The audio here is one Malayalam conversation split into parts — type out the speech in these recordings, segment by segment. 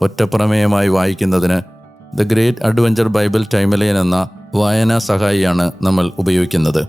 ഒറ്റപ്രമേയമായി വായിക്കുന്നതിന് the great adventure Bible timeline എന്ന വായനാ സഹായിയാണ് നമ്മൾ ഉപയോഗിക്കുന്നത്.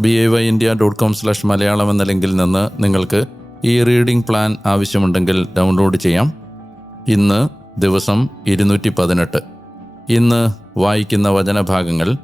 B A Y India dot com slash Malayalam എന്ന ലിങ്കിൽ നിന്ന് നിങ്ങൾക്ക് ഈ റീഡിംഗ് പ്ലാൻ ആവശ്യമുണ്ടെങ്കിൽ ഡൗൺലോഡ് ചെയ്യാം. ഇന്ന് ദിവസം ഇരുന്നൂറ്റി പതിനെട്ട് ഇന്ന് വായിക്കുന്ന വചനഭാഗങ്ങൾ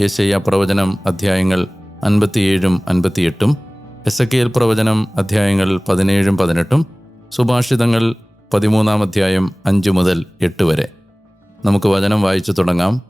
യേശയ്യ പ്രവചനം അധ്യായങ്ങൾ അൻപത്തിയേഴും അൻപത്തിയെട്ടും എസ് എ കെ എൽ പ്രവചനം അധ്യായങ്ങൾ പതിനേഴും പതിനെട്ടും സുഭാഷിതങ്ങൾ പതിമൂന്നാം അധ്യായം അഞ്ച് മുതൽ എട്ട് വരെ. നമുക്ക് വചനം വായിച്ചു തുടങ്ങാം.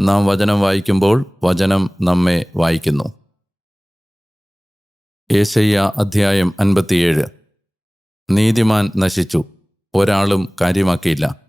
നാം വചനം വായിക്കുമ്പോൾ വചനം നമ്മെ വായിക്കുന്നു. ഏശയ്യ അധ്യായം അൻപത്തിയേഴ്. നീതിമാൻ നശിച്ചു. ഒരാളും കാര്യമാക്കിയില്ല.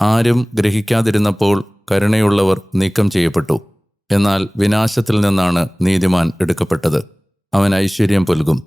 ആരും ഗ്രഹിക്കാതിരുന്നപ്പോൾ കരുണയുള്ളവർ നീക്കം ചെയ്യപ്പെട്ടു. എന്നാൽ വിനാശത്തിൽ നിന്നാണ് നീതിമാൻ എടുക്കപ്പെട്ടത്. അവൻ ഐശ്വര്യം പുൽകും.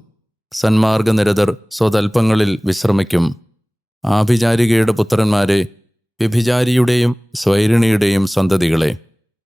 സന്മാർഗനിരതർ സ്വതൽപ്പങ്ങളിൽ വിശ്രമിക്കും. ആഭിചാരികയുടെ പുത്രന്മാരെ വ്യഭിചാരിയുടെയും സ്വൈരിണിയുടെയും സന്തതികളെ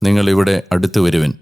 നിങ്ങൾ ഇവിടെ അടുത്തു വരുവിൻ.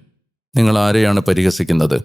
നിങ്ങൾ ആരെയാണ് പരിഹസിക്കുന്നത്?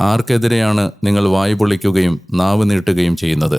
ആർക്കെതിരെയാണ് നിങ്ങൾ വായു പൊളിക്കുകയും നാവ് നീട്ടുകയും ചെയ്യുന്നത്?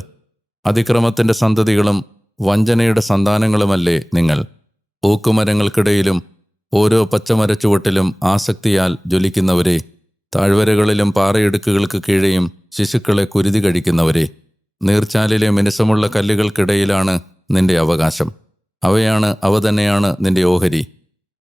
അതിക്രമത്തിന്റെ സന്തതികളും വഞ്ചനയുടെ സന്താനങ്ങളുമല്ലേ നിങ്ങൾ? ഊക്കുമരങ്ങൾക്കിടയിലും ഓരോ പച്ചമരച്ചുവട്ടിലും ആസക്തിയാൽ ജ്വലിക്കുന്നവരെ താഴ്വരകളിലും പാറയിടുക്കുകൾക്ക് കീഴെയും ശിശുക്കളെ കുരുതി കഴിക്കുന്നവരെ നീർച്ചാലിലെ മിനുസമുള്ള കല്ലുകൾക്കിടയിലാണ് നിന്റെ അവകാശം. അവയാണ് അവ തന്നെയാണ് നിന്റെ ഓഹരി.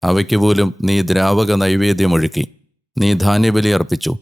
അവയ്ക്ക് പോലും നീ ദ്രാവക നൈവേദ്യമൊഴുക്കി നീ ധാന്യബലി അർപ്പിച്ചു.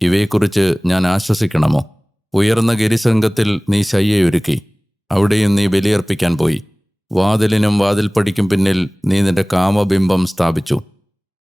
ഇവയെക്കുറിച്ച് ഞാൻ ആശ്വസിക്കണമോ? ഉയർന്ന ഗിരിസംഘത്തിൽ നീ ശയ്യയൊരുക്കി. അവിടെയും നീ ബലിയർപ്പിക്കാൻ പോയി. വാതിലിനും വാതിൽപ്പടിക്കും പിന്നിൽ നീ നിന്റെ കാമബിംബം സ്ഥാപിച്ചു.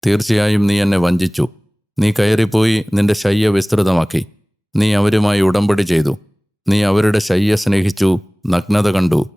തീർച്ചയായും നീ എന്നെ വഞ്ചിച്ചു. നീ കയറിപ്പോയി നിന്റെ ശയ്യ വിസ്തൃതമാക്കി നീ അവരുമായി ഉടമ്പടി ചെയ്തു. നീ അവരുടെ ശയ്യ സ്നേഹിച്ചു നഗ്നത കണ്ടു.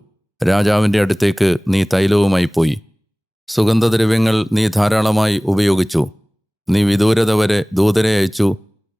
രാജാവിന്റെ അടുത്തേക്ക് നീ തൈലവുമായി പോയി. സുഗന്ധദ്രവ്യങ്ങൾ നീ ധാരാളമായി ഉപയോഗിച്ചു. നീ വിദൂരത വരെ ദൂതരെ അയച്ചു.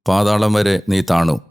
പാതാളം വരെ നീ താണു.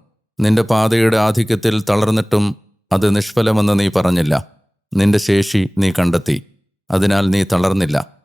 നിന്റെ പാതയുടെ ആധിക്യത്തിൽ തളർന്നിട്ടും അത് നിഷ്ഫലമെന്ന് നീ പറഞ്ഞില്ല. നിന്റെ ശേഷി നീ കണ്ടെത്തി. അതിനാൽ നീ തളർന്നില്ല.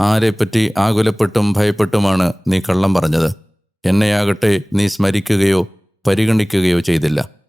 ആരെപ്പറ്റി ആകുലപ്പെട്ടും ഭയപ്പെട്ടുമാണ് നീ കള്ളം പറഞ്ഞത്. എന്നെയാകട്ടെ നീ സ്മരിക്കുകയോ പരിഗണിക്കുകയോ ചെയ്തില്ല.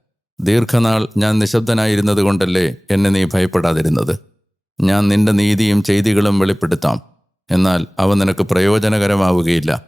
ദീർഘനാൾ ഞാൻ നിശബ്ദനായിരുന്നത് കൊണ്ടല്ലേ എന്നെ നീ ഭയപ്പെടാതിരുന്നത്? ഞാൻ നിന്റെ നീതിയും ചെയ്തികളും വെളിപ്പെടുത്താം. എന്നാൽ അവ നിനക്ക് പ്രയോജനകരമാവുകയില്ല.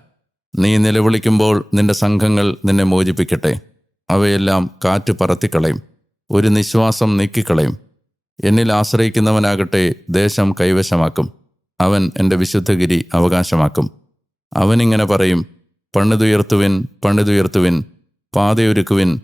നീ നിലവിളിക്കുമ്പോൾ നിന്റെ സംഘങ്ങൾ നിന്നെ മോചിപ്പിക്കട്ടെ. അവയെല്ലാം കാറ്റ് പറത്തിക്കളയും. ഒരു നിശ്വാസം നീക്കിക്കളയും. എന്നിൽ ആശ്രയിക്കുന്നവനാകട്ടെ ദേശം കൈവശമാക്കും. അവൻ എന്റെ വിശുദ്ധഗിരി അവകാശമാക്കും. അവനിങ്ങനെ പറയും പണിതുയർത്തുവിൻ പണിതുയർത്തുവിൻ പാതയൊരുക്കുവിൻ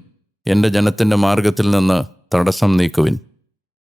എന്റെ ജനത്തിന്റെ മാർഗത്തിൽ നിന്ന് തടസ്സം നീക്കുവിൻ.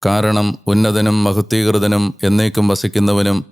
കാരണം ഉന്നതനും മഹത്വീകൃതനും എന്നേക്കും വസിക്കുന്നവനും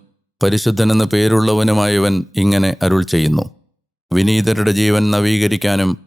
പരിശുദ്ധനെന്ന് പേരുള്ളവനുമായവൻ ഇങ്ങനെ അരുൾ ചെയ്യുന്നു. വിനീതരുടെ ജീവൻ നവീകരിക്കാനും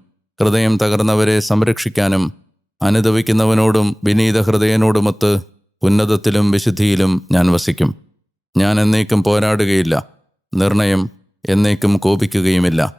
ഹൃദയം തകർന്നവരെ സംരക്ഷിക്കാനും അനുദവിക്കുന്നവനോടും വിനീത ഹൃദയനോടുമൊത്ത് ഉന്നതത്തിലും വിശുദ്ധിയിലും ഞാൻ വസിക്കും. ഞാൻ എന്നേക്കും പോരാടുകയില്ല. നിർണയം എന്നേക്കും കോപിക്കുകയുമില്ല.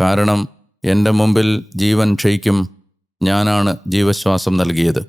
കാരണം എന്റെ മുമ്പിൽ ജീവൻ ക്ഷയിക്കും. ഞാനാണ് ജീവശ്വാസം നൽകിയത്.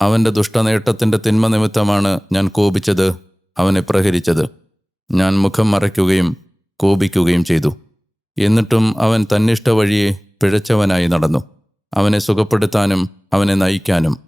അവന്റെ ദുഷ്ടനേട്ടത്തിന്റെ തിന്മ നിമിത്തമാണ് ഞാൻ കോപിച്ചത് അവനെ പ്രഹരിച്ചത്. ഞാൻ മുഖം മറയ്ക്കുകയും കോപിക്കുകയും ചെയ്തു. എന്നിട്ടും അവൻ തന്നിഷ്ട വഴിയെ പിഴച്ചവനായി നടന്നു. അവനെ സുഖപ്പെടുത്താനും അവനെ നയിക്കാനും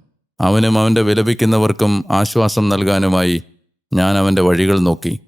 അവനും അവന്റെ വിലപിക്കുന്നവർക്കും ആശ്വാസം നൽകാനുമായി ഞാൻ അവന്റെ വഴികൾ നോക്കി.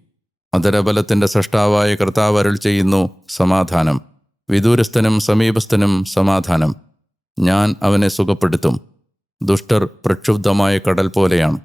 അതരബലത്തിന്റെ സൃഷ്ടാവായ കർത്താവ് അരുൾ ചെയ്യുന്നു സമാധാനം. വിദൂരസ്ഥനും സമീപസ്ഥനും സമാധാനം. ഞാൻ അവനെ സുഖപ്പെടുത്തും. ദുഷ്ടർ പ്രക്ഷുബ്ധമായ കടൽ പോലെയാണ്.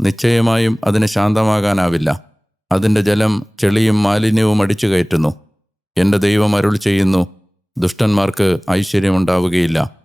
നിശ്ചയമായും അതിന് ശാന്തമാകാനാവില്ല. അതിന്റെ ജലം ചെളിയും മാലിന്യവും അടിച്ചു കയറ്റുന്നു. എന്റെ ദൈവം അരുൾ ചെയ്യുന്നു ദുഷ്ടന്മാർക്ക് ഐശ്വര്യമുണ്ടാവുകയില്ല.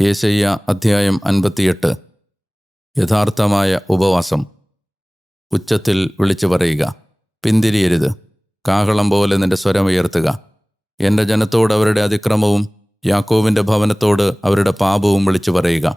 യേശയ്യ അധ്യായം അൻപത്തിയെട്ട്. യഥാർത്ഥമായ ഉപവാസം. ഉച്ചത്തിൽ വിളിച്ചു പറയുക പിന്തിരിയരുത്. കാഹളം പോലെ നിന്റെ സ്വരമുയർത്തുക എന്റെ ജനത്തോട് അവരുടെ അതിക്രമവും യാക്കോവിന്റെ ഭവനത്തോട് അവരുടെ പാപവും വിളിച്ചു പറയുക.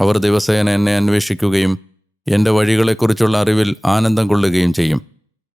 അവർ ദിവസേന എന്നെ അന്വേഷിക്കുകയും എന്റെ വഴികളെക്കുറിച്ചുള്ള അറിവിൽ ആനന്ദം കൊള്ളുകയും ചെയ്യും.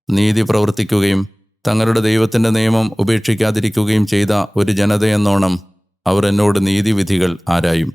നീതി പ്രവർത്തിക്കുകയും തങ്ങളുടെ ദൈവത്തിന്റെ നിയമം ഉപേക്ഷിക്കാതിരിക്കുകയും ചെയ്ത ഒരു ജനതയെന്നോണം അവർ എന്നോട് നീതിവിധികൾ ആരായും.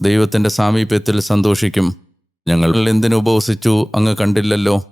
ദൈവത്തിന്റെ സാമീപ്യത്തിൽ സന്തോഷിക്കും. ഞങ്ങൾ എന്തിനു ഉപവസിച്ചു അങ്ങ് കണ്ടില്ലല്ലോ.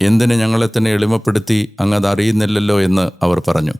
എന്തിന് ഞങ്ങളെ തന്നെ എളിമപ്പെടുത്തി അങ്ങ് അത് അറിയുന്നില്ലല്ലോ എന്ന് അവർ പറഞ്ഞു.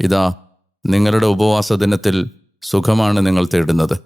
ഇതാ നിങ്ങളുടെ ഉപവാസ ദിനത്തിൽ സുഖമാണ് നിങ്ങൾ തേടുന്നത്.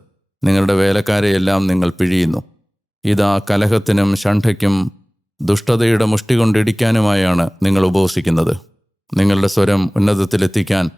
നിങ്ങളുടെ വേലക്കാരെയെല്ലാം നിങ്ങൾ പിഴിയുന്നു. ഇതാ കലഹത്തിനും ഷണ്ഠയ്ക്കും ദുഷ്ടതയുടെ മുഷ്ടി കൊണ്ടിടിക്കാനുമായാണ് നിങ്ങൾ ഉപവസിക്കുന്നത്. നിങ്ങളുടെ സ്വരം ഉന്നതത്തിലെത്തിക്കാൻ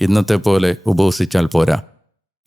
ഇന്നത്തെ പോലെ ഉപവസിച്ചാൽ പോരാ.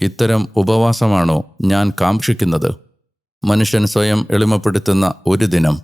ഇത്തരം ഉപവാസമാണോ ഞാൻ കാക്ഷിക്കുന്നത്? മനുഷ്യൻ സ്വയം എളിമപ്പെടുത്തുന്ന ഒരു ദിനം.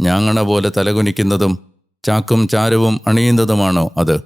ഞാങ്ങണ പോലെ തലകുനിക്കുന്നതും ചാക്കും ചാരവും അണിയുന്നതുമാണോ അത്?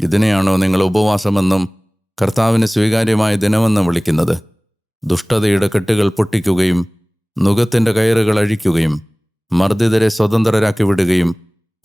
ഇതിനെയാണോ നിങ്ങൾ ഉപവാസമെന്നും കർത്താവിന് സ്വീകാര്യമായ ദിനമെന്ന് വിളിക്കുന്നത്. ദുഷ്ടതയുടെ കെട്ടുകൾ പൊട്ടിക്കുകയും നുഖത്തിന്റെ കയറുകൾ അഴിക്കുകയും മർദ്ദിതരെ സ്വതന്ത്രരാക്കി വിടുകയും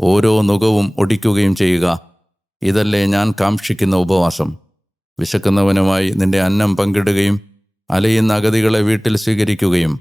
ഓരോ നുഖവും ഒടിക്കുകയും ചെയ്യുക. ഇതല്ലേ ഞാൻ കാക്ഷിക്കുന്ന ഉപവാസം. വിശക്കുന്നവനുമായി നിന്റെ അന്നം പങ്കിടുകയും അലയുന്ന അഗതികളെ വീട്ടിൽ സ്വീകരിക്കുകയും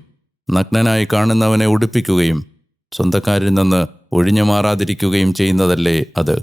നഗ്നനായി കാണുന്നവനെ ഉടുപ്പിക്കുകയും സ്വന്തക്കാരിൽ നിന്ന് ഒഴിഞ്ഞു മാറാതിരിക്കുകയും ചെയ്യുന്നതല്ലേ അത്.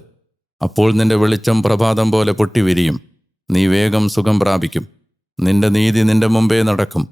അപ്പോൾ നിന്റെ വെളിച്ചം പ്രഭാതം പോലെ പൊട്ടിവിരിയും. നീ വേഗം സുഖം പ്രാപിക്കും. നിന്റെ നീതി നിന്റെ മുമ്പേ നടക്കും.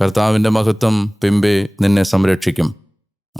കർത്താവിന്റെ മഹത്വം പിമ്പേ നിന്നെ സംരക്ഷിക്കും.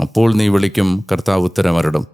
അപ്പോൾ നീ വിളിക്കും കർത്താവ് ഉത്തരമരടും.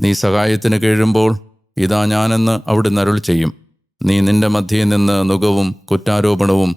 നീ സഹായത്തിന് കീഴുമ്പോൾ ഇതാ ഞാനെന്ന് അവിടെ നരുൾ ചെയ്യും. നീ നിന്റെ മധ്യയിൽ നിന്ന് നുകവും കുറ്റാരോപണവും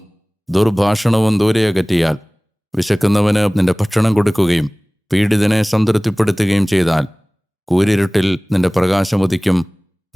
ദുർഭാഷണവും ദൂരെ അകറ്റിയാൽ വിശക്കുന്നവന് നിന്റെ ഭക്ഷണം കൊടുക്കുകയും പീഡിതനെ സംതൃപ്തിപ്പെടുത്തുകയും ചെയ്താൽ കൂരിരുട്ടിൽ നിന്റെ പ്രകാശം ഉദിക്കും.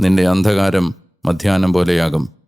നിന്റെ അന്ധകാരം മധ്യാഹ്നം പോലെയാകും.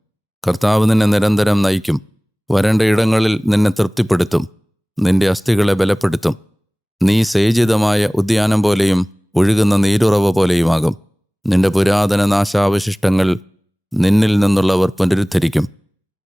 കർത്താവ് നിന്നെ നിരന്തരം നയിക്കും. വരേണ്ട ഇടങ്ങളിൽ നിന്നെ തൃപ്തിപ്പെടുത്തും. നിന്റെ അസ്ഥികളെ ബലപ്പെടുത്തും. നീ സേചിതമായ ഉദ്യാനം പോലെയും ഒഴുകുന്ന നീരുറവ പോലെയുമാകും. നിന്റെ പുരാതന നാശാവശിഷ്ടങ്ങൾ നിന്നിൽ നിന്നുള്ളവർ പുനരുദ്ധരിക്കും.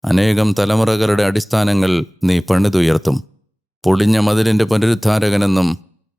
അനേകം തലമുറകളുടെ അടിസ്ഥാനങ്ങൾ നീ പണിതുയർത്തും. പൊളിഞ്ഞ മതിലിന്റെ പുനരുദ്ധാരകനെന്നും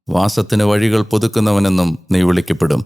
വാസത്തിന് വഴികൾ പുതുക്കുന്നവനെന്നും നീ വിളിക്കപ്പെടും.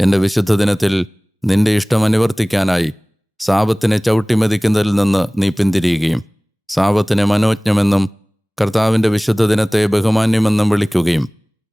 എന്റെ വിശുദ്ധ ദിനത്തിൽ നിന്റെ ഇഷ്ടം അനുവർത്തിക്കാനായി സാപത്തിനെ ചവിട്ടിമതിക്കുന്നതിൽ നിന്ന് നീ പിന്തിരിയുകയും സാപത്തിനെ മനോജ്ഞമെന്നും കർത്താവിന്റെ വിശുദ്ധ ദിനത്തെ ബഹുമാന്യമെന്നും വിളിക്കുകയും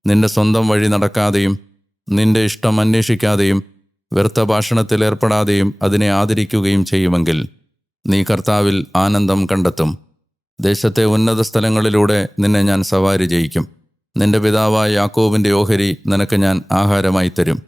നിന്റെ സ്വന്തം വഴി നടക്കാതെയും നിന്റെ ഇഷ്ടം അന്വേഷിക്കാതെയും വ്യർത്ഥ ഭാഷണത്തിൽ ഏർപ്പെടാതെയും അതിനെ ആദരിക്കുകയും ചെയ്യുമെങ്കിൽ നീ കർത്താവിൽ ആനന്ദം കണ്ടെത്തും. ദേശത്തെ ഉന്നത സ്ഥലങ്ങളിലൂടെ നിന്നെ ഞാൻ സവാരി ചെയ്യിക്കും നിന്റെ പിതാവായ യാക്കോബിന്റെ ഓഹരി നിനക്ക് ഞാൻ ആഹാരമായി തരും.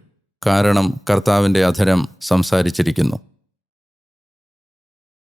കാരണം കർത്താവിന്റെ അധരം സംസാരിച്ചിരിക്കുന്നു.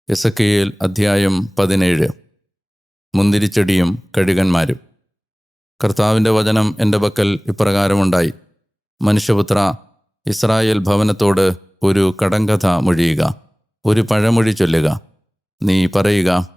എസക്കയേൽ അധ്യായം പതിനേഴ്. മുന്തിരിച്ചെടിയും കഴുകന്മാരും. കർത്താവിന്റെ വചനം എന്റെ പക്കൽ ഇപ്രകാരമുണ്ടായി. മനുഷ്യപുത്ര ഇസ്രായേൽ ഭവനത്തോട് ഒരു കടങ്കഥ മൊഴിയുക ഒരു പഴമൊഴി ചൊല്ലുക. നീ പറയുക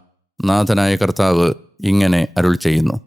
നാഥനായ കർത്താവ് ഇങ്ങനെ അരുൾ ചെയ്യുന്നു.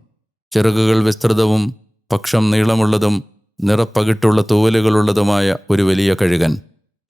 ചിറകുകൾ വിസ്തൃതവും പക്ഷം നീളമുള്ളതും നിറപ്പകിട്ടുള്ള തൂവലുകളുള്ളതുമായ ഒരു വലിയ കഴുകൻ.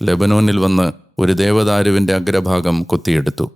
ലെബനോനിൽ വന്ന് ഒരു ദേവദാരുവിന്റെ അഗ്രഭാഗം കൊത്തിയെടുത്തു.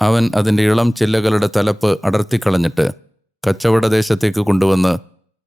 അവൻ അതിന്റെ ഇളം ചില്ലകളുടെ തലപ്പ് അടർത്തിക്കളഞ്ഞിട്ട് കച്ചവട ദേശത്തേക്ക് കൊണ്ടുവന്ന്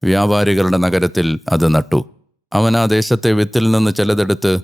വ്യാപാരികളുടെ നഗരത്തിൽ അത് നട്ടു. അവൻ ആ ദേശത്തെ വിത്തിൽ നിന്ന് ചിലതെടുത്ത്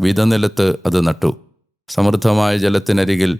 വിതനിലത്ത് അത് നട്ടു. സമൃദ്ധമായ ജലത്തിനരികിൽ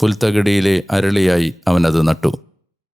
പുൽത്തകിടിയിലെ അരളിയായി അവൻ അത് നട്ടു.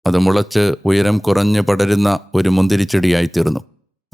അത് മുളച്ച് ഉയരം കുറഞ്ഞ് പടരുന്ന ഒരു മുന്തിരിച്ചെടിയായി തീർന്നു.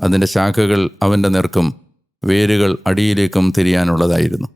അതിന്റെ ശാഖകൾ അവന്റെ നേർക്കും വേരുകൾ അടിയിലേക്കും തിരിയാനുള്ളതായിരുന്നു.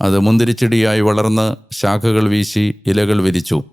അത് മുന്തിരിച്ചെടിയായി വളർന്ന് ശാഖകൾ വീശി ഇലകൾ വിരിച്ചു.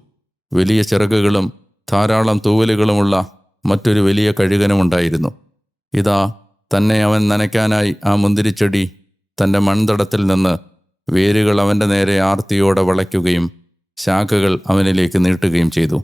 വലിയ ചിറകുകളും ധാരാളം തൂവലുകളുമുള്ള മറ്റൊരു വലിയ കഴുകനുമുണ്ടായിരുന്നു. ഇതാ തന്നെ അവൻ നനയ്ക്കാനായി ആ മുന്തിരിച്ചെടി തന്റെ മൺതടത്തിൽ നിന്ന് വേരുകൾ അവന്റെ നേരെ ആർത്തിയോടെ വളയ്ക്കുകയും ശാഖകൾ അവനിലേക്ക് നീട്ടുകയും ചെയ്തു.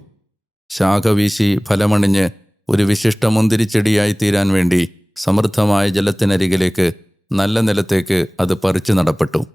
ശാഖ വീശി ഫലമണിഞ്ഞ് ഒരു വിശിഷ്ട മുന്തിരിച്ചെടിയായി തീരാൻ വേണ്ടി സമൃദ്ധമായ ജലത്തിനരികിലേക്ക് നല്ല നിലത്തേക്ക് അത് പറിച്ചു നടപ്പെട്ടു.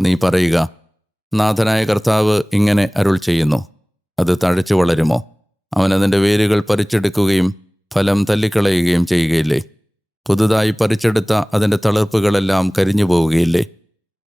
നീ പറയുക നാഥനായ കർത്താവ് ഇങ്ങനെ അരുൾ ചെയ്യുന്നു. അത് തഴച്ചു വളരുമോ? അവൻ അതിന്റെ വേരുകൾ പറിച്ചെടുക്കുകയും ഫലം തല്ലിക്കളയുകയും ചെയ്യുകയില്ലേ? പുതുതായി പറിച്ചെടുത്ത അതിന്റെ തളിർപ്പുകളെല്ലാം കരിഞ്ഞു പോവുകയില്ലേ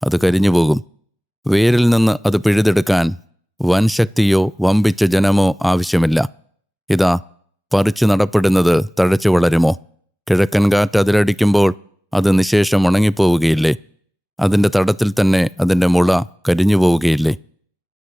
അത് കരിഞ്ഞു പോകും വേരിൽ നിന്ന് അത് പിഴുതെടുക്കാൻ വൻ ശക്തിയോ വമ്പിച്ച ജനമോ ആവശ്യമില്ല. ഇതാ പറിച്ചു നടപ്പെടുന്നത് തഴച്ചു വളരുമോ? കിഴക്കൻ കാറ്റ് അതിലടിക്കുമ്പോൾ അത് നിശേഷം ഉണങ്ങിപ്പോവുകയില്ലേ? അതിന്റെ തടത്തിൽ തന്നെ അതിന്റെ മുള കരിഞ്ഞു പോവുകയില്ലേ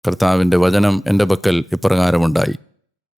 കർത്താവിന്റെ വചനം എന്റെ പക്കൽ ഇപ്രകാരമുണ്ടായി.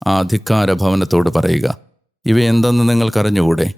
ആ അധികാര ഭവനത്തോട് പറയുക ഇവയെന്തെന്ന് നിങ്ങൾക്കറിഞ്ഞുകൂടെ?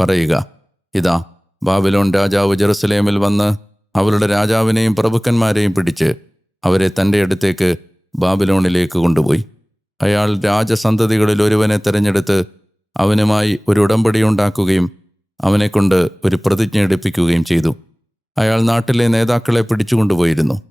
പറയുക ഇതാ ബാബിലോൺ രാജാവ് ജെറുസലേമിൽ വന്ന് അവരുടെ രാജാവിനെയും പ്രഭുക്കന്മാരെയും പിടിച്ച് അവരെ തന്റെ അടുത്തേക്ക് ബാബിലോണിലേക്ക് കൊണ്ടുപോയി. അയാൾ രാജസന്തതികളിൽ ഒരുവനെ തെരഞ്ഞെടുത്ത് അവനുമായി ഒരു ഉടമ്പടി ഉണ്ടാക്കുകയും അവനെക്കൊണ്ട് ഒരു പ്രതിജ്ഞ എടുപ്പിക്കുകയും ചെയ്തു. അയാൾ നാട്ടിലെ നേതാക്കളെ പിടിച്ചുകൊണ്ടുപോയിരുന്നു.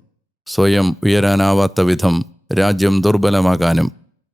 സ്വയം ഉയരാനാവാത്ത വിധം രാജ്യം ദുർബലമാകാനും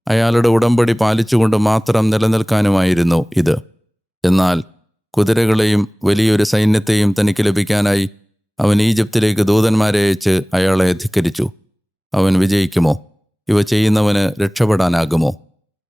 അയാളുടെ ഉടമ്പടി പാലിച്ചുകൊണ്ട് മാത്രം നിലനിൽക്കാനുമായിരുന്നു ഇത്. എന്നാൽ കുതിരകളെയും വലിയൊരു സൈന്യത്തെയും തനിക്ക് ലഭിക്കാനായി അവൻ ഈജിപ്തിലേക്ക് ദൂതന്മാരെ അയച്ച് അയാളെ ധിക്കരിച്ചു. അവൻ വിജയിക്കുമോ? ഇവ ചെയ്യുന്നവന് രക്ഷപ്പെടാനാകുമോ?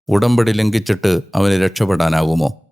ഉടമ്പടി ലംഘിച്ചിട്ട് അവന് രക്ഷപ്പെടാനാകുമോ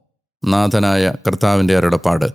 നാഥനായ കർത്താവിന്റെ അരുടപ്പാട്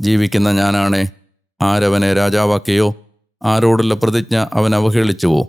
ജീവിക്കുന്ന ഞാനാണേ ആരവനെ രാജാവാക്കിയോ? ആരോടുള്ള പ്രതിജ്ഞ അവൻ അവഹേളിച്ചുവോ?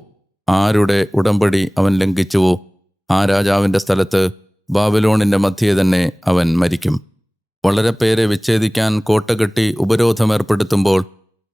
ആരുടെ ഉടമ്പടി അവൻ ലംഘിച്ചുവോ? ആ രാജാവിന്റെ സ്ഥലത്ത് ബാബിലോണിന്റെ മധ്യേ തന്നെ അവൻ മരിക്കും. വളരെ പേരെ വിച്ഛേദിക്കാൻ കോട്ടകെട്ടി ഉപരോധം ഏർപ്പെടുത്തുമ്പോൾ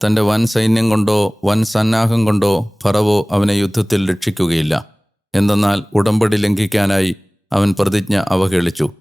തന്റെ വൻ സൈന്യം കൊണ്ടോ വൻ സന്നാഹം കൊണ്ടോ ഫറവോ അവനെ യുദ്ധത്തിൽ രക്ഷിക്കുകയില്ല. എന്തെന്നാൽ ഉടമ്പടി ലംഘിക്കാനായി അവൻ പ്രതിജ്ഞ അവഹേളിച്ചു.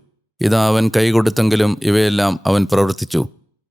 ഇതാ അവൻ കൈകൊടുത്തെങ്കിലും ഇവയെല്ലാം അവൻ പ്രവർത്തിച്ചു.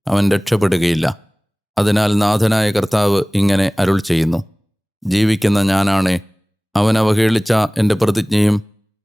അവൻ രക്ഷപ്പെടുകയില്ല. അതിനാൽ നാഥനായ കർത്താവ് ഇങ്ങനെ അരുൾ ചെയ്യുന്നു. ജീവിക്കുന്ന ഞാനാണേ അവൻ അവഹേളിച്ച എന്റെ പ്രതിജ്ഞയും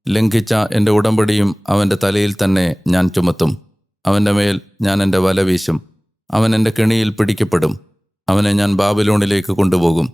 ലംഘിച്ച എന്റെ ഉടമ്പടിയും അവന്റെ തലയിൽ തന്നെ ഞാൻ ചുമത്തും. അവന്റെ മേൽ ഞാൻ എന്റെ വല വീശും. അവൻ എന്റെ കെണിയിൽ പിടിക്കപ്പെടും. അവനെ ഞാൻ ബാബിലോണിലേക്ക് കൊണ്ടുപോകും.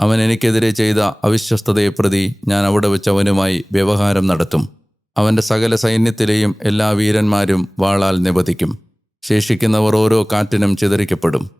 അവൻ എനിക്കെതിരെ ചെയ്ത അവിശ്വസ്തതയെ പ്രതി ഞാൻ അവിടെ വെച്ച് അവനുമായി വ്യവഹാരം നടത്തും. അവന്റെ സകല സൈന്യത്തിലെയും എല്ലാ വീരന്മാരും വാളാൽ നിപതിക്കും ശേഷിക്കുന്നവർ ഓരോ കാറ്റിനും ചിതറിക്കപ്പെടും.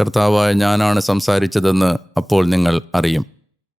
കർത്താവായ ഞാനാണ് സംസാരിച്ചതെന്ന് അപ്പോൾ നിങ്ങൾ അറിയും.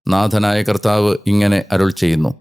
നാഥനായ കർത്താവ് ഇങ്ങനെ അരുൾ ചെയ്യുന്നു.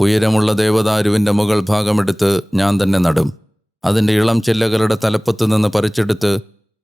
ഉയരമുള്ള ദേവദാരുവിന്റെ മുകൾ ഭാഗമെടുത്ത് ഞാൻ തന്നെ നടും. അതിന്റെ ഇളം ചെല്ലകളുടെ തലപ്പത്ത് നിന്ന് പറിച്ചെടുത്ത്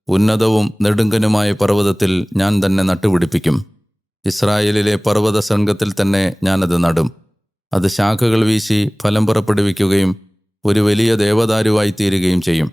ഉന്നതവും നെടുങ്കനുമായ പർവതത്തിൽ ഞാൻ തന്നെ നട്ടുപിടിപ്പിക്കും. ഇസ്രായേലിലെ പർവത സംഘത്തിൽ തന്നെ ഞാനത് നടും. അത് ശാഖകൾ വീശി ഫലം പുറപ്പെടുവിക്കുകയും ഒരു വലിയ ദേവദാരുവായി തീരുകയും ചെയ്യും.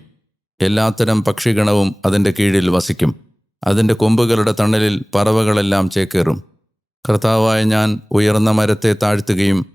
എല്ലാത്തരം പക്ഷിഗണവും അതിന്റെ കീഴിൽ വസിക്കും. അതിന്റെ കൊമ്പുകളുടെ തണലിൽ പറവകളെല്ലാം ചേക്കേറും. കർത്താവായ ഞാൻ ഉയർന്ന മരത്തെ താഴ്ത്തുകയും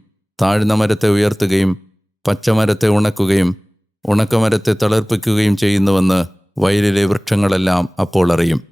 താഴ്ന്ന മരത്തെ ഉയർത്തുകയും പച്ചമരത്തെ ഉണക്കുകയും ഉണക്കമരത്തെ തളർപ്പിക്കുകയും ചെയ്യുന്നുവെന്ന് വയലിലെ വൃക്ഷങ്ങളെല്ലാം അപ്പോൾ അറിയും.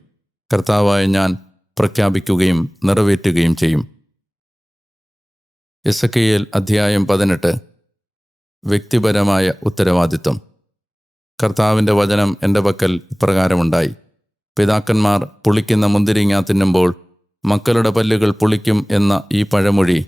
കർത്താവായ ഞാൻ പ്രഖ്യാപിക്കുകയും നിറവേറ്റുകയും ചെയ്യും. എസക്കയേൽ അധ്യായം പതിനെട്ട്. വ്യക്തിപരമായ ഉത്തരവാദിത്വം. കർത്താവിന്റെ വചനം എന്റെ പക്കൽ ഇപ്രകാരമുണ്ടായി. പിതാക്കന്മാർ പുളിക്കുന്ന മുന്തിരിങ്ങ തിന്നുമ്പോൾ മക്കളുടെ പല്ലുകൾ പുളിക്കും എന്ന ഈ പഴമൊഴി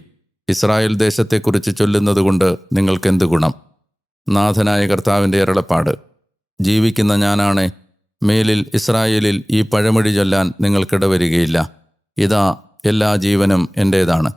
ഇസ്രായേൽ ദേശത്തെക്കുറിച്ച് ചൊല്ലുന്നതുകൊണ്ട് നിങ്ങൾക്കെന്ത് ഗുണം? നാഥനായ കർത്താവിന്റെ ഇരളപ്പാട് ജീവിക്കുന്ന ഞാനാണ് മേലിൽ ഇസ്രായേലിൽ ഈ പഴമൊഴി ചൊല്ലാൻ നിങ്ങൾക്കിടവരികയില്ല. ഇതാ എല്ലാ ജീവനും എന്റേതാണ്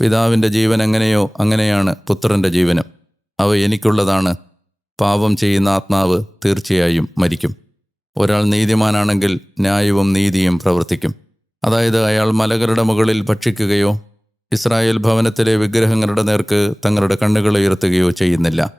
പിതാവിന്റെ ജീവൻ എങ്ങനെയോ അങ്ങനെയാണ് പുത്രന്റെ ജീവനും. അവ എനിക്കുള്ളതാണ്. പാപം ചെയ്യുന്ന ആത്മാവ് തീർച്ചയായും മരിക്കും. ഒരാൾ നീതിമാനാണെങ്കിൽ ന്യായവും നീതിയും പ്രവർത്തിക്കും. അതായത് അയാൾ മലകളുടെ മുകളിൽ ഭക്ഷിക്കുകയോ ഇസ്രായേൽ ഭവനത്തിലെ വിഗ്രഹങ്ങളുടെ നേർക്ക് തങ്ങളുടെ കണ്ണുകൾ ഉയർത്തുകയോ ചെയ്യുന്നില്ല.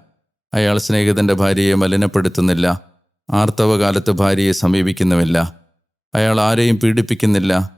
അയാൾ സ്നേഹിതന്റെ ഭാര്യയെ മലിനപ്പെടുത്തുന്നില്ല. ആർത്തവകാലത്ത് ഭാര്യയെ സമീപിക്കുന്നുമില്ല. അയാൾ ആരെയും പീഡിപ്പിക്കുന്നില്ല.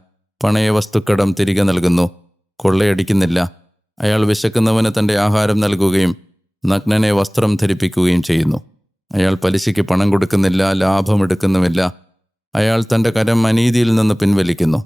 പണയ വസ്തുക്കടം തിരികെ നൽകുന്നു. കൊള്ളയടിക്കുന്നില്ല. അയാൾ വിശക്കുന്നവന് തന്റെ ആഹാരം നൽകുകയും നഗ്നനെ വസ്ത്രം ധരിപ്പിക്കുകയും ചെയ്യുന്നു. അയാൾ പലിശയ്ക്ക് പണം കൊടുക്കുന്നില്ല ലാഭമെടുക്കുന്നുമില്ല അയാൾ തന്റെ കരം അനീതിയിൽ നിന്ന് പിൻവലിക്കുന്നു.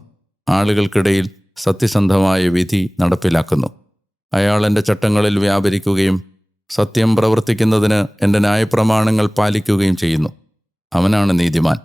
ആളുകൾക്കിടയിൽ സത്യസന്ധമായ വിധി നടപ്പിലാക്കുന്നു. അയാൾ എന്റെ ചട്ടങ്ങളിൽ വ്യാപരിക്കുകയും സത്യം പ്രവർത്തിക്കുന്നതിന് എന്റെ ന്യായപ്രമാണങ്ങൾ പാലിക്കുകയും ചെയ്യുന്നു. അവനാണ് നീതിമാൻ.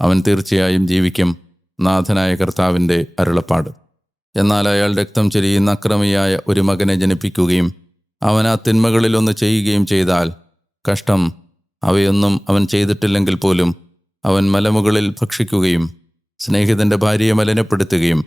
അവൻ തീർച്ചയായും ജീവിക്കും. നാഥനായ കർത്താവിന്റെ അരുളപ്പാട്. എന്നാൽ അയാൾ രക്തം ചെരിയുന്ന അക്രമിയായ ഒരു മകനെ ജനിപ്പിക്കുകയും അവൻ ആ തിന്മകളിലൊന്ന് ചെയ്യുകയും ചെയ്താൽ കഷ്ടം. അവയൊന്നും അവൻ ചെയ്തിട്ടില്ലെങ്കിൽ പോലും അവൻ മലമുകളിൽ ഭക്ഷിക്കുകയും സ്നേഹിതന്റെ ഭാര്യയെ മലിനപ്പെടുത്തുകയും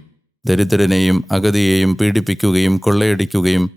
ദരിദ്രനെയും അഗതിയെയും പീഡിപ്പിക്കുകയും കൊള്ളയടിക്കുകയും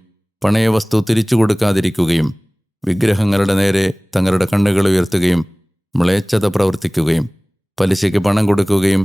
പണയവസ്തു തിരിച്ചു കൊടുക്കാതിരിക്കുകയും വിഗ്രഹങ്ങളുടെ നേരെ തങ്ങളുടെ കണ്ണുകൾ ഉയർത്തുകയും മ്ലേച്ഛത പ്രവർത്തിക്കുകയും പലിശയ്ക്ക് പണം കൊടുക്കുകയും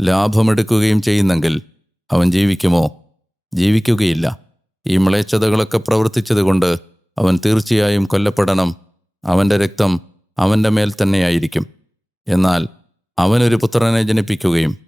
ലാഭമെടുക്കുകയും ചെയ്യുന്നെങ്കിൽ അവൻ ജീവിക്കുമോ? ജീവിക്കുകയില്ല. ഈ മ്ലേച്ഛതകളൊക്കെ പ്രവർത്തിച്ചതുകൊണ്ട് അവൻ തീർച്ചയായും കൊല്ലപ്പെടണം. അവന്റെ രക്തം അവന്റെ മേൽ തന്നെയായിരിക്കും. എന്നാൽ അവനൊരു പുത്രനെ ജനിപ്പിക്കുകയും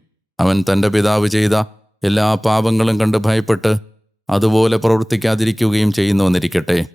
അവൻ തന്റെ പിതാവ് ചെയ്ത എല്ലാ പാപങ്ങളും കണ്ട് ഭയപ്പെട്ട് അതുപോലെ പ്രവർത്തിക്കാതിരിക്കുകയും ചെയ്യുന്നുവെന്നിരിക്കട്ടെ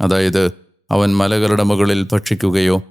അതായത് അവൻ മലകളുടെ മുകളിൽ ഭക്ഷിക്കുകയോ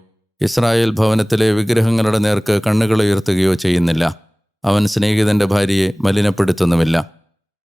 ഇസ്രായേൽ ഭവനത്തിലെ വിഗ്രഹങ്ങളുടെ നേർക്ക് കണ്ണുകൾ ഉയർത്തുകയോ ചെയ്യുന്നില്ല. അവൻ സ്നേഹിതന്റെ ഭാര്യയെ മലിനപ്പെടുത്തുന്നുമില്ല.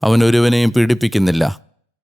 അവൻ ഒരുവനെയും പീഡിപ്പിക്കുന്നില്ല.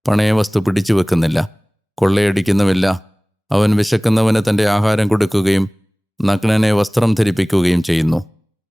പണയവസ്തു പിടിച്ചു വെക്കുന്നില്ല. കൊള്ളയടിക്കുന്നുമില്ല. അവൻ വിശക്കുന്നവന് തന്റെ ആഹാരം കൊടുക്കുകയും നഗ്നനെ വസ്ത്രം ധരിപ്പിക്കുകയും ചെയ്യുന്നു.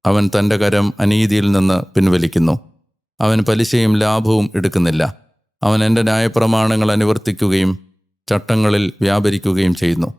അവൻ തന്റെ കരം അനീതിയിൽ നിന്ന് പിൻവലിക്കുന്നു. അവൻ പലിശയും ലാഭവും എടുക്കുന്നില്ല. അവൻ എന്റെ ന്യായപ്രമാണങ്ങൾ അനുവർത്തിക്കുകയും ചട്ടങ്ങളിൽ വ്യാപരിക്കുകയും ചെയ്യുന്നു.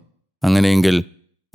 അങ്ങനെയെങ്കിൽ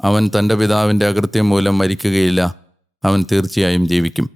അവൻ തന്റെ പിതാവിന്റെ അകൃത്യം മൂലം മരിക്കുകയില്ല. അവൻ തീർച്ചയായും ജീവിക്കും.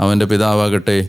അവന്റെ പിതാവാകട്ടെ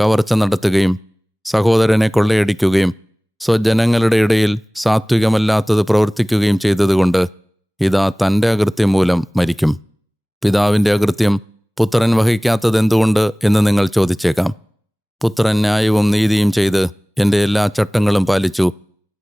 കവർച്ച നടത്തുകയും സഹോദരനെ കൊള്ളയടിക്കുകയും സ്വജനങ്ങളുടെ ഇടയിൽ സാത്വികമല്ലാത്തത് പ്രവർത്തിക്കുകയും ചെയ്തതുകൊണ്ട് ഇതാ തന്റെ അകൃത്യം മൂലം മരിക്കും. പിതാവിന്റെ അകൃത്യം പുത്രൻ വഹിക്കാത്തതെന്തുകൊണ്ട് എന്ന് നിങ്ങൾ ചോദിച്ചേക്കാം. പുത്രൻ ന്യായവും നീതിയും ചെയ്ത് എന്റെ എല്ലാ ചട്ടങ്ങളും പാലിച്ചു.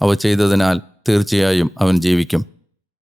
അവ ചെയ്തതിനാൽ തീർച്ചയായും അവൻ ജീവിക്കും.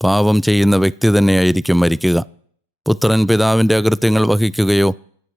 പാപം ചെയ്യുന്ന വ്യക്തി തന്നെയായിരിക്കും മരിക്കുക. പുത്രൻ പിതാവിന്റെ അകൃത്യങ്ങൾ വഹിക്കുകയോ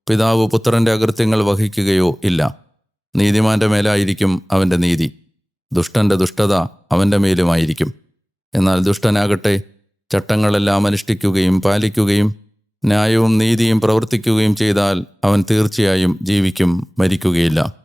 പിതാവ് പുത്രന്റെ അകൃത്യങ്ങൾ വഹിക്കുകയോ ഇല്ല. നീതിമാന്റെ മേലായിരിക്കും അവന്റെ നീതി. ദുഷ്ടന്റെ ദുഷ്ടത അവന്റെ മേലുമായിരിക്കും എന്നാൽ ദുഷ്ടനാകട്ടെ ചട്ടങ്ങളെല്ലാം അനുഷ്ഠിക്കുകയും പാലിക്കുകയും ന്യായവും നീതിയും പ്രവർത്തിക്കുകയും ചെയ്താൽ അവൻ തീർച്ചയായും ജീവിക്കും മരിക്കുകയില്ല.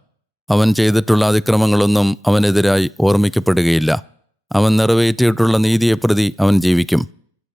അവൻ ചെയ്തിട്ടുള്ള അതിക്രമങ്ങളൊന്നും അവനെതിരായി ഓർമ്മിക്കപ്പെടുകയില്ല. അവൻ നിറവേറ്റിയിട്ടുള്ള നീതിയെ പ്രതി അവൻ ജീവിക്കും.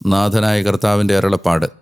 നാഥനായ കർത്താവിന്റെ അരളപ്പാട്.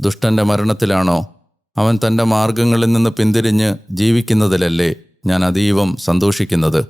ദുഷ്ടന്റെ മരണത്തിലാണോ? അവൻ തന്റെ മാർഗങ്ങളിൽ നിന്ന് പിന്തിരിഞ്ഞ് ജീവിക്കുന്നതിലല്ലേ ഞാൻ അതീവം സന്തോഷിക്കുന്നത്?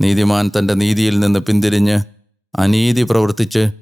നീതിമാൻ തന്റെ നീതിയിൽ നിന്ന് പിന്തിരിഞ്ഞ് അനീതി പ്രവർത്തിച്ച്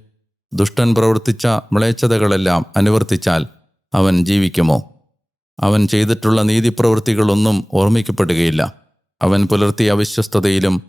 ദുഷ്ടൻ പ്രവർത്തിച്ച മ്ലേച്ഛതകളെല്ലാം അനുവർത്തിച്ചാൽ അവൻ ജീവിക്കുമോ? അവൻ ചെയ്തിട്ടുള്ള നീതിപ്രവൃത്തികളൊന്നും ഓർമ്മിക്കപ്പെടുകയില്ല. അവൻ പുലർത്തിയ അവിശ്വസ്തതയിലും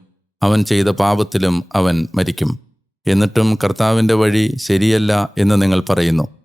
അവൻ ചെയ്ത പാപത്തിലും അവൻ മരിക്കും. എന്നിട്ടും കർത്താവിന്റെ വഴി ശരിയല്ല എന്ന് നിങ്ങൾ പറയുന്നു.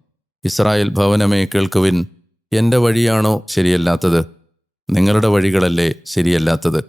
ഇസ്രായേൽ ഭവനമേ കേൾക്കുവിൻ. എന്റെ വഴിയാണോ ശരിയല്ലാത്തത്? നിങ്ങളുടെ വഴികളല്ലേ ശരിയല്ലാത്തത്?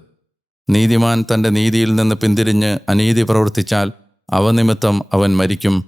നീതിമാൻ തന്റെ നീതിയിൽ നിന്ന് പിന്തിരിഞ്ഞ് അനീതി പ്രവർത്തിച്ചാൽ അവ നിമിത്തം അവൻ മരിക്കും.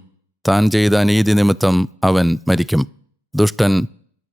താൻ ചെയ്ത അനീതി നിമിത്തം അവൻ മരിക്കും. ദുഷ്ടൻ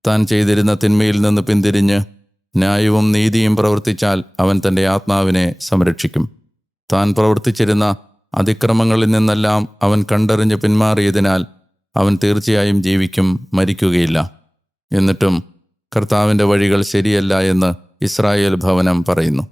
താൻ ചെയ്തിരുന്ന തിന്മയിൽ നിന്ന് പിന്തിരിഞ്ഞ് ന്യായവും നീതിയും പ്രവർത്തിച്ചാൽ അവൻ തന്റെ ആത്മാവിനെ സംരക്ഷിക്കും. താൻ പ്രവർത്തിച്ചിരുന്ന അതിക്രമങ്ങളിൽ നിന്നെല്ലാം അവൻ കണ്ടറിഞ്ഞ് പിന്മാറിയതിനാൽ അവൻ തീർച്ചയായും ജീവിക്കും മരിക്കുകയില്ല. എന്നിട്ടും കർത്താവിന്റെ വഴികൾ ശരിയല്ല എന്ന് ഇസ്രായേൽ ഭവനം പറയുന്നു.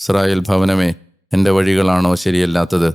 ഇസ്രായേൽ ഭവനമേ എന്റെ വഴികളാണോ ശരിയല്ലാത്തത്?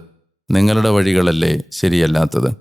നിങ്ങളുടെ വഴികളല്ലേ ശരിയല്ലാത്തത്?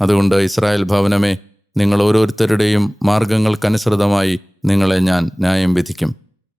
അതുകൊണ്ട് ഇസ്രായേൽ ഭവനമേ നിങ്ങൾ ഓരോരുത്തരുടെയും മാർഗങ്ങൾക്കനുസൃതമായി നിങ്ങളെ ഞാൻ ന്യായം വിധിക്കും.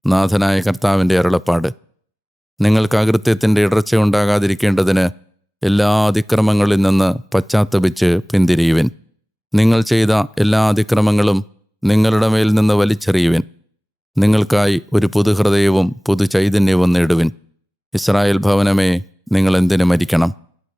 നാഥനായ കർത്താവിന്റെ അരുളപ്പാട്. നിങ്ങൾക്ക് അകൃത്യത്തിന്റെ ഇടർച്ച ഉണ്ടാകാതിരിക്കേണ്ടതിന് എല്ലാ അതിക്രമങ്ങളിൽ നിന്ന് പശ്ചാത്തപിച്ച് പിന്തിരിയുവിൻ. നിങ്ങൾ ചെയ്ത എല്ലാ അതിക്രമങ്ങളും നിങ്ങളുടെ മേൽ നിന്ന് വലിച്ചെറിയുവിൻ. നിങ്ങൾക്കായി ഒരു പുതുഹൃദയവും പുതു ചൈതന്യവും നേടുവിൻ. ഇസ്രായേൽ ഭവനമേ നിങ്ങൾ എന്തിനു മരിക്കണം?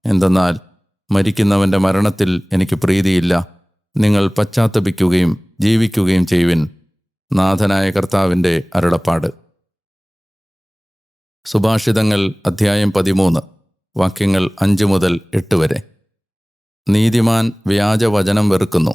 എന്തെന്നാൽ മരിക്കുന്നവന്റെ മരണത്തിൽ എനിക്ക് പ്രീതിയില്ല. നിങ്ങൾ പശ്ചാത്തപിക്കുകയും ജീവിക്കുകയും ചെയ്യുവിൻ. നാഥനായ കർത്താവിന്റെ അരുളപ്പാട്. സുഭാഷിതങ്ങൾ അധ്യായം പതിമൂന്ന്. വാക്യങ്ങൾ അഞ്ച് മുതൽ എട്ട് വരെ. നീതിമാൻ വ്യാജവചനം വെറുക്കുന്നു.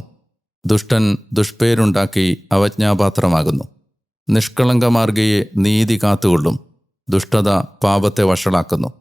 ദുഷ്ടൻ ദുഷ്പേരുണ്ടാക്കി അവജ്ഞാപാത്രമാകുന്നു. നിഷ്കളങ്കമാർഗയെ നീതി കാത്തുകൊള്ളും. ദുഷ്ടത പാപത്തെ വഷളാക്കുന്നു.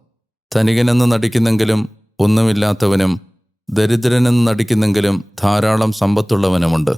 ധനികനെന്ന് നടിക്കുന്നെങ്കിലും ഒന്നുമില്ലാത്തവനും ദരിദ്രനെന്ന് നടിക്കുന്നെങ്കിലും ധാരാളം സമ്പത്തുള്ളവനുമുണ്ട്.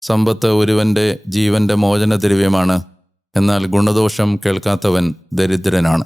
സമ്പത്ത് ഒരുവന്റെ ജീവന്റെ മോചനദ്രവ്യമാണ്. എന്നാൽ ഗുണദോഷം കേൾക്കാത്തവൻ ദരിദ്രനാണ്.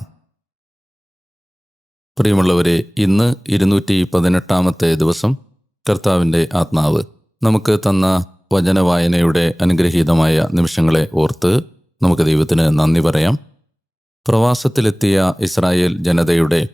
പ്രിയമുള്ളവരെ ഇന്ന് ഇരുന്നൂറ്റി പതിനെട്ടാമത്തെ ദിവസം കർത്താവിന്റെ ആത്മാവ്. നമുക്ക് തന്ന വചനവായനയുടെ അനുഗ്രഹീതമായ നിമിഷങ്ങളെ ഓർത്ത് നമുക്ക് ദൈവത്തിന് നന്ദി പറയാം. പ്രവാസത്തിലെത്തിയ ഇസ്രായേൽ ജനതയുടെ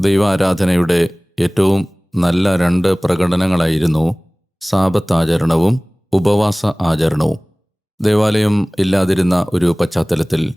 ദൈവാരാധനയുടെ ഏറ്റവും നല്ല രണ്ട് പ്രകടനങ്ങളായിരുന്നു സാപത്ത് ആചരണവും ഉപവാസ ആചരണവും. ദേവാലയം ഇല്ലാതിരുന്ന ഒരു പശ്ചാത്തലത്തിൽ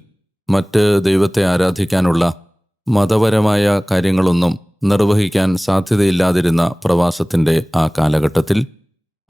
മറ്റ് ദൈവത്തെ ആരാധിക്കാനുള്ള മതപരമായ കാര്യങ്ങളൊന്നും നിർവഹിക്കാൻ സാധ്യതയില്ലാതിരുന്ന പ്രവാസത്തിന്റെ ആ കാലഘട്ടത്തിൽ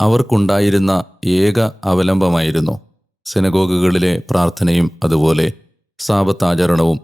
അവർക്കുണ്ടായിരുന്ന ഏക അവലംബമായിരുന്നു സിനഗോഗുകളിലെ പ്രാർത്ഥനയും അതുപോലെ സാപത്താചരണവും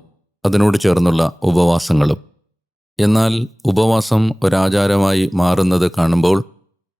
അതിനോട് ചേർന്നുള്ള ഉപവാസങ്ങളും. എന്നാൽ ഉപവാസം ഒരാചാരമായി മാറുന്നത് കാണുമ്പോൾ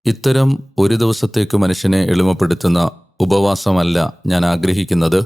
ഇത്തരം ഒരു ദിവസത്തേക്ക് മനുഷ്യനെ എളിമപ്പെടുത്തുന്ന ഉപവാസമല്ല ഞാൻ ആഗ്രഹിക്കുന്നത്.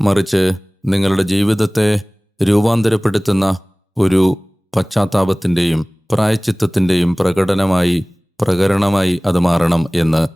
മറിച്ച് നിങ്ങളുടെ ജീവിതത്തെ രൂപാന്തരപ്പെടുത്തുന്ന ഒരു പശ്ചാത്താപത്തിന്റെയും പ്രായച്ചിത്തത്തിന്റെയും പ്രകടനമായി പ്രകരണമായി അത് മാറണം എന്ന്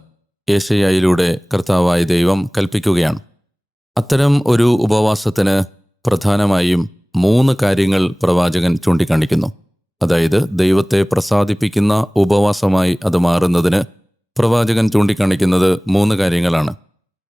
ഏഷ്യയിലൂടെ കർത്താവായ ദൈവം കൽപ്പിക്കുകയാണ്. അത്തരം ഒരു ഉപവാസത്തിന് പ്രധാനമായും മൂന്ന് കാര്യങ്ങൾ പ്രവാചകൻ ചൂണ്ടിക്കാണിക്കുന്നു. അതായത് ദൈവത്തെ പ്രസാദിപ്പിക്കുന്ന ഉപവാസമായി അത് മാറുന്നതിന് പ്രവാചകൻ ചൂണ്ടിക്കാണിക്കുന്നത് മൂന്ന് കാര്യങ്ങളാണ്.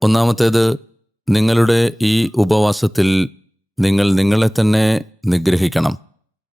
ഒന്നാമത്തേത് നിങ്ങളുടെ ഈ ഉപവാസത്തിൽ നിങ്ങൾ നിങ്ങളെ തന്നെ നിഗ്രഹിക്കണം.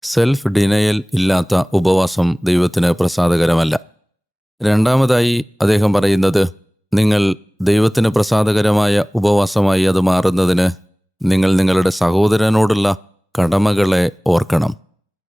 സെൽഫ് ഡിനയൽ ഇല്ലാത്ത ഉപവാസം ദൈവത്തിന് പ്രസാദകരമല്ല. രണ്ടാമതായി അദ്ദേഹം പറയുന്നത് നിങ്ങൾ ദൈവത്തിന് പ്രസാദകരമായ ഉപവാസമായി അത് മാറുന്നതിന് നിങ്ങൾ നിങ്ങളുടെ സഹോദരനോടുള്ള കടമകളെ ഓർക്കണം.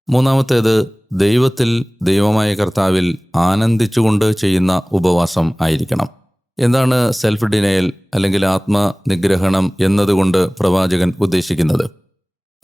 മൂന്നാമത്തേത് ദൈവത്തിൽ ദൈവമായ കർത്താവിൽ ആനന്ദിച്ചുകൊണ്ട് ചെയ്യുന്ന ഉപവാസം ആയിരിക്കണം. എന്താണ് സെൽഫ് ഡിനയൽ അല്ലെങ്കിൽ ആത്മനിഗ്രഹണം എന്നതുകൊണ്ട് പ്രവാചകൻ ഉദ്ദേശിക്കുന്നത്?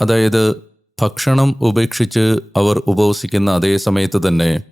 അതായത് ഭക്ഷണം ഉപേക്ഷിച്ച് അവർ ഉപവസിക്കുന്ന അതേ സമയത്ത് തന്നെ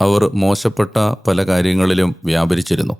അവർ മോശപ്പെട്ട പല കാര്യങ്ങളിലും വ്യാപരിച്ചിരുന്നു.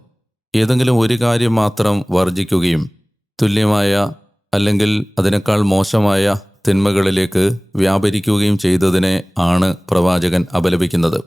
ഏതെങ്കിലും ഒരു കാര്യം മാത്രം വർജിക്കുകയും തുല്യമായ അല്ലെങ്കിൽ അതിനേക്കാൾ മോശമായ തിന്മകളിലേക്ക് വ്യാപരിക്കുകയും ചെയ്തതിനെ ആണ് പ്രവാചകൻ അപലപിക്കുന്നത്.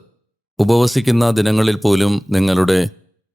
ഉപവസിക്കുന്ന ദിനങ്ങളിൽ പോലും നിങ്ങളുടെ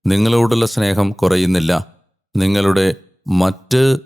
നിങ്ങളോടുള്ള സ്നേഹം കുറയുന്നില്ല. നിങ്ങളുടെ മറ്റ്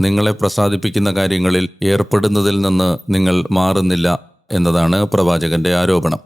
നിങ്ങളെ പ്രസാദിപ്പിക്കുന്ന കാര്യങ്ങളിൽ ഏർപ്പെടുന്നതിൽ നിന്ന് നിങ്ങൾ മാറുന്നില്ല എന്നതാണ് പ്രവാചകന്റെ ആരോപണം.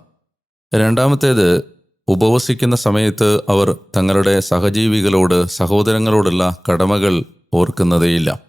രണ്ടാമത്തേത് ഉപവസിക്കുന്ന സമയത്ത് അവർ തങ്ങളുടെ സഹജീവികളോട് സഹോദരങ്ങളോടുള്ള കടമകൾ ഓർക്കുന്നതേയില്ല.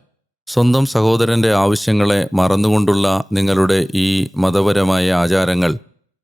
സ്വന്തം സഹോദരന്റെ ആവശ്യങ്ങളെ മറന്നുകൊണ്ടുള്ള നിങ്ങളുടെ ഈ മതപരമായ ആചാരങ്ങൾ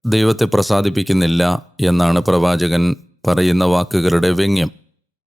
ദൈവത്തെ പ്രസാദിപ്പിക്കുന്നില്ല എന്നാണ് പ്രവാചകൻ പറയുന്ന വാക്കുകളുടെ വ്യംഗ്യം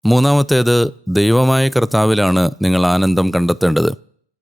മൂന്നാമത്തേത് ദൈവമായ കർത്താവിലാണ് നിങ്ങൾ ആനന്ദം കണ്ടെത്തേണ്ടത്.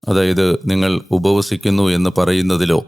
അതായത് നിങ്ങൾ ഉപവസിക്കുന്നു എന്ന് പറയുന്നതിലോ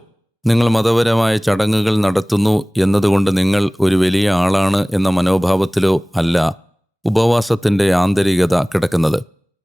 നിങ്ങൾ മതപരമായ ചടങ്ങുകൾ നടത്തുന്നു എന്നതുകൊണ്ട് നിങ്ങൾ ഒരു വലിയ ആളാണ് എന്ന മനോഭാവത്തിലോ അല്ല ഉപവാസത്തിന്റെ ആന്തരികത കിടക്കുന്നത്.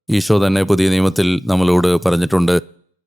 ഈശോ തന്നെ പുതിയ നിയമത്തിൽ നമ്മളോട് പറഞ്ഞിട്ടുണ്ട്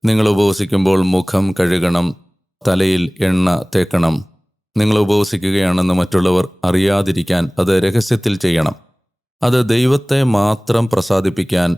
നിങ്ങൾ ഉപവസിക്കുമ്പോൾ മുഖം കഴുകണം തലയിൽ എണ്ണ തേക്കണം. നിങ്ങൾ ഉപവസിക്കുകയാണെന്ന് മറ്റുള്ളവർ അറിയാതിരിക്കാൻ അത് രഹസ്യത്തിൽ ചെയ്യണം. അത് ദൈവത്തെ മാത്രം പ്രസാദിപ്പിക്കാൻ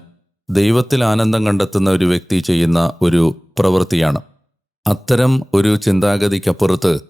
ദൈവത്തിൽ ആനന്ദം കണ്ടെത്തുന്ന ഒരു വ്യക്തി ചെയ്യുന്ന ഒരു പ്രവൃത്തിയാണ്. അത്തരം ഒരു ചിന്താഗതിക്കപ്പുറത്ത്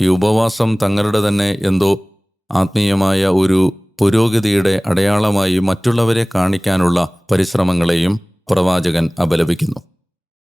ഈ ഉപവാസം തങ്ങളുടെ തന്നെ എന്തോ ആത്മീയമായ ഒരു പുരോഗതിയുടെ അടയാളമായി മറ്റുള്ളവരെ കാണിക്കാനുള്ള പരിശ്രമങ്ങളെയും പ്രവാചകൻ അപലപിക്കുന്നു.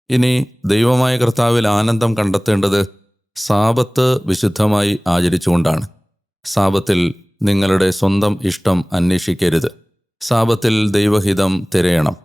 ഇനി ദൈവമായ കർത്താവിൽ ആനന്ദം കണ്ടെത്തേണ്ടത് സാപത്ത് വിശുദ്ധമായി ആചരിച്ചുകൊണ്ടാണ്. സാപത്തിൽ നിങ്ങളുടെ സ്വന്തം ഇഷ്ടം അന്വേഷിക്കരുത്. സാപത്തിൽ ദൈവഹിതം തിരയണം.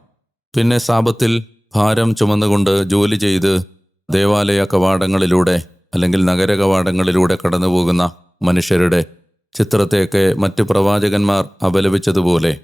പിന്നെ സാപത്തിൽ ഭാരം ചുമന്നുകൊണ്ട് ജോലി ചെയ്ത് ദേവാലയ കവാടങ്ങളിലൂടെ അല്ലെങ്കിൽ നഗര കവാടങ്ങളിലൂടെ കടന്നുപോകുന്ന മനുഷ്യരുടെ ചിത്രത്തെയൊക്കെ മറ്റ് പ്രവാചകന്മാർ അപലപിച്ചതുപോലെ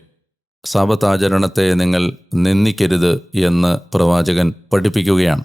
സാപത്താചരണത്തെ നിങ്ങൾ നിന്ദിക്കരുത് എന്ന് പ്രവാചകൻ പഠിപ്പിക്കുകയാണ്.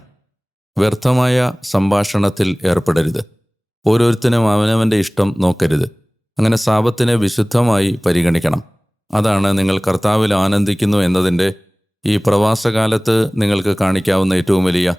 വ്യർത്ഥമായ സംഭാഷണത്തിൽ ഏർപ്പെടരുത്. ഓരോരുത്തരും അവനവന്റെ ഇഷ്ടം നോക്കരുത്. അങ്ങനെ സാപത്തിനെ വിശുദ്ധമായി പരിഗണിക്കണം. അതാണ് നിങ്ങൾ കർത്താവിൽ ആനന്ദിക്കുന്നു എന്നതിന്റെ ഈ പ്രവാസകാലത്ത് നിങ്ങൾക്ക് കാണിക്കാവുന്ന ഏറ്റവും വലിയ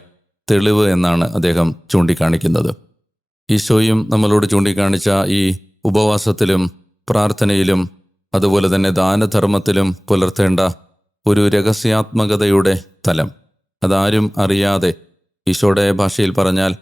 തെളിവ് എന്നാണ് അദ്ദേഹം ചൂണ്ടിക്കാണിക്കുന്നത്. ഈശോയും നമ്മളോട് ചൂണ്ടിക്കാണിച്ച ഈ ഉപവാസത്തിലും പ്രാർത്ഥനയിലും അതുപോലെ തന്നെ ദാനധർമ്മത്തിലും പുലർത്തേണ്ട ഒരു രഹസ്യാത്മകതയുടെ തലം. അതാരും അറിയാതെ ഈശോയുടെ ഭാഷയിൽ പറഞ്ഞാൽ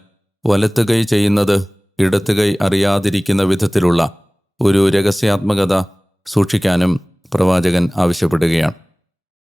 വലത്തുകൈ ചെയ്യുന്നത് ഇടത്തുകൈ അറിയാതിരിക്കുന്ന വിധത്തിലുള്ള ഒരു രഹസ്യാത്മകത സൂക്ഷിക്കാനും പ്രവാചകൻ ആവശ്യപ്പെടുകയാണ്.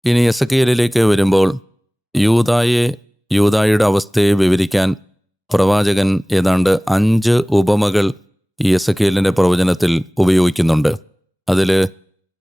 ഇനി എസക്കിയലിലേക്ക് വരുമ്പോൾ യൂതായെ യൂതായുടെ അവസ്ഥയെ വിവരിക്കാൻ പ്രവാചകൻ ഏതാണ്ട് അഞ്ച് ഉപമകൾ ഈ എസക്കിയലിന്റെ പ്രവചനത്തിൽ ഉപയോഗിക്കുന്നുണ്ട്. അതിൽ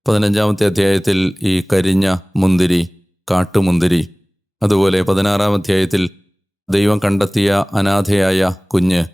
പതിനഞ്ചാമത്തെ അധ്യായത്തിൽ ഈ കരിഞ്ഞ മുന്തിരി കാട്ടുമുന്തിരി അതുപോലെ പതിനാറാം അധ്യായത്തിൽ ദൈവം കണ്ടെത്തിയ അനാഥയായ കുഞ്ഞ്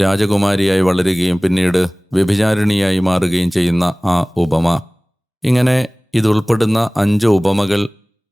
രാജകുമാരിയായി വളരുകയും പിന്നീട് വ്യഭിചാരിണിയായി മാറുകയും ചെയ്യുന്ന ആ ഉപമ. ഇങ്ങനെ ഇതുൾപ്പെടുന്ന അഞ്ച് ഉപമകൾ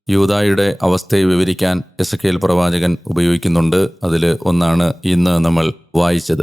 യൂതായുടെ അവസ്ഥയെ വിവരിക്കാൻ എസ് കെ എൽ പ്രവാചകൻ ഉപയോഗിക്കുന്നുണ്ട്. അതിൽ ഒന്നാണ് ഇന്ന് നമ്മൾ വായിച്ചത്.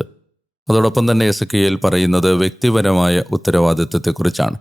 അതോടൊപ്പം തന്നെ എസ് കെ എൽ പറയുന്നത് വ്യക്തിപരമായ ഉത്തരവാദിത്വത്തെക്കുറിച്ചാണ്.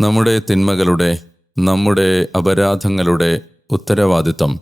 നമ്മുടെ തിന്മകളുടെ നമ്മുടെ അപരാധങ്ങളുടെ ഉത്തരവാദിത്വം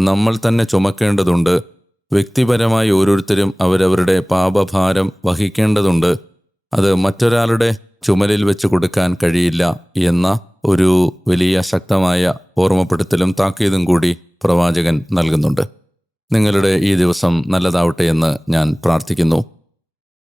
നമ്മൾ തന്നെ ചുമക്കേണ്ടതുണ്ട്. വ്യക്തിപരമായി ഓരോരുത്തരും അവരവരുടെ പാപഭാരം വഹിക്കേണ്ടതുണ്ട്. അത് മറ്റൊരാളുടെ ചുമലിൽ വെച്ച് കൊടുക്കാൻ കഴിയില്ല എന്ന ഒരു വലിയ ശക്തമായ ഓർമ്മപ്പെടുത്തലും താക്കീതും കൂടി പ്രവാചകൻ നൽകുന്നുണ്ട്. നിങ്ങളുടെ ഈ ദിവസം നല്ലതാവട്ടെ എന്ന് ഞാൻ പ്രാർത്ഥിക്കുന്നു.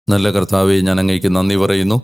നല്ല കർത്താവെ ഞാൻ അങ്ങേക്ക് നന്ദി പറയുന്നു.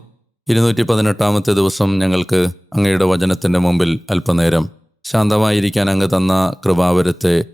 ഇരുന്നൂറ്റി പതിനെട്ടാമത്തെ ദിവസം ഞങ്ങൾക്ക് അങ്ങയുടെ വചനത്തിന്റെ മുമ്പിൽ അല്പനേരം ശാന്തമായിരിക്കാൻ അങ്ങ് തന്ന കൃപാവരത്തെ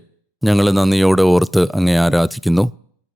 ഞങ്ങൾ നന്ദിയോടെ ഓർത്ത് അങ്ങേ ആരാധിക്കുന്നു.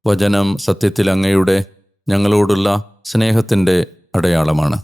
വചനം സത്യത്തിൽ അങ്ങയുടെ ഞങ്ങളോടുള്ള സ്നേഹത്തിന്റെ അടയാളമാണ്.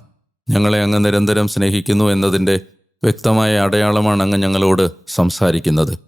ഞങ്ങളെ അങ്ങ് നിരന്തരം സ്നേഹിക്കുന്നു എന്നതിന്റെ വ്യക്തമായ അടയാളമാണ് അങ്ങ് ഞങ്ങളോട് സംസാരിക്കുന്നത്.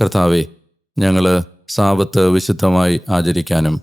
കർത്താവെ ഞങ്ങൾ സാപത്ത് വിശുദ്ധമായി ആചരിക്കാനും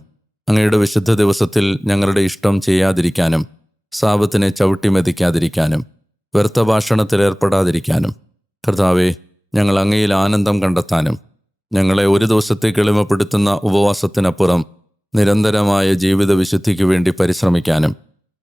അങ്ങയുടെ വിശുദ്ധ ദിവസത്തിൽ ഞങ്ങളുടെ ഇഷ്ടം ചെയ്യാതിരിക്കാനും സാപത്തിനെ ചവിട്ടിമെതിക്കാതിരിക്കാനും വ്യർത്ഥ ഭാഷണത്തിൽ ഏർപ്പെടാതിരിക്കാനും കർത്താവെ ഞങ്ങൾ അങ്ങയിൽ ആനന്ദം കണ്ടെത്താനും ഞങ്ങളെ ഒരു ദിവസത്തേക്ക് എളിമപ്പെടുത്തുന്ന ഉപവാസത്തിനപ്പുറം നിരന്തരമായ ജീവിത വിശുദ്ധിക്ക് വേണ്ടി പരിശ്രമിക്കാനും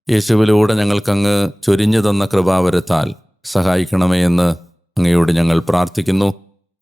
യേശുവിലൂടെ ഞങ്ങൾക്കങ്ങ് ചൊരിഞ്ഞു തന്ന കൃപാവരത്താൽ സഹായിക്കണമേ എന്ന് അങ്ങയോട് ഞങ്ങൾ പ്രാർത്ഥിക്കുന്നു.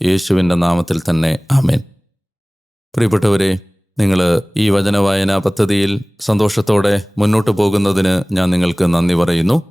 യേശുവിന്റെ നാമത്തിൽ തന്നെ ആമേൻ. പ്രിയപ്പെട്ടവരെ നിങ്ങൾ ഈ വചനവായന പദ്ധതിയിൽ സന്തോഷത്തോടെ മുന്നോട്ട് പോകുന്നതിന് ഞാൻ നിങ്ങൾക്ക് നന്ദി പറയുന്നു.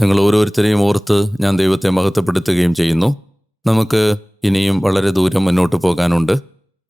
നിങ്ങൾ ഓരോരുത്തരെയും ഓർത്ത് ഞാൻ ദൈവത്തെ മഹത്വപ്പെടുത്തുകയും ചെയ്യുന്നു. നമുക്ക് ഇനിയും വളരെ ദൂരം മുന്നോട്ട് പോകാനുണ്ട്.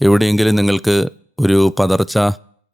എവിടെയെങ്കിലും നിങ്ങൾക്ക് ഒരു പതർച്ച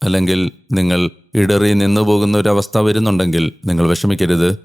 അല്ലെങ്കിൽ നിങ്ങൾ ഇടറി നിന്നു പോകുന്ന ഒരു അവസ്ഥ വരുന്നുണ്ടെങ്കിൽ നിങ്ങൾ വിഷമിക്കരുത്.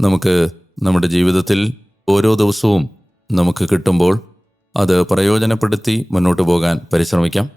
നമുക്ക് നമ്മുടെ ജീവിതത്തിൽ ഓരോ ദിവസവും നമുക്ക് കിട്ടുമ്പോൾ അത് പ്രയോജനപ്പെടുത്തി മുന്നോട്ട് പോകാൻ പരിശ്രമിക്കാം.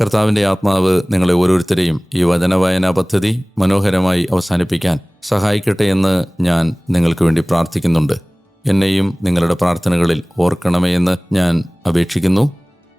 കർത്താവിന്റെ ആത്മാവ് നിങ്ങളെ ഓരോരുത്തരെയും ഈ വചന വചനവായനാ പദ്ധതി മനോഹരമായി അവസാനിപ്പിക്കാൻ സഹായിക്കട്ടെ എന്ന് ഞാൻ നിങ്ങൾക്ക് വേണ്ടി പ്രാർത്ഥിക്കുന്നുണ്ട്. എന്നെയും നിങ്ങളുടെ പ്രാർത്ഥനകളിൽ ഓർക്കണമേ എന്ന് ഞാൻ അപേക്ഷിക്കുന്നു.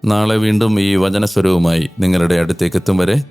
നാളെ വീണ്ടും ഈ വചനസ്വരവുമായി നിങ്ങളുടെ അടുത്തേക്ക് എത്തും വരെ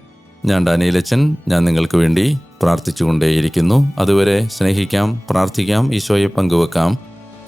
ഞാൻ ഡാനിയലച്ചൻ ഞാൻ നിങ്ങൾക്ക് വേണ്ടി പ്രാർത്ഥിച്ചുകൊണ്ടേയിരിക്കുന്നു. അതുവരെ സ്നേഹിക്കാം പ്രാർത്ഥിക്കാം ഈശോയെ പങ്കുവെക്കാം.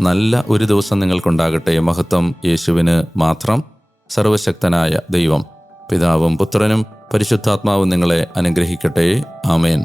നല്ല ഒരു ദിവസം നിങ്ങൾക്കുണ്ടാകട്ടെ മഹത്വം യേശുവിന് മാത്രം. സർവശക്തനായ ദൈവം പിതാവും പുത്രനും പരിശുദ്ധാത്മാവും നിങ്ങളെ അനുഗ്രഹിക്കട്ടെ. ആമേൻ.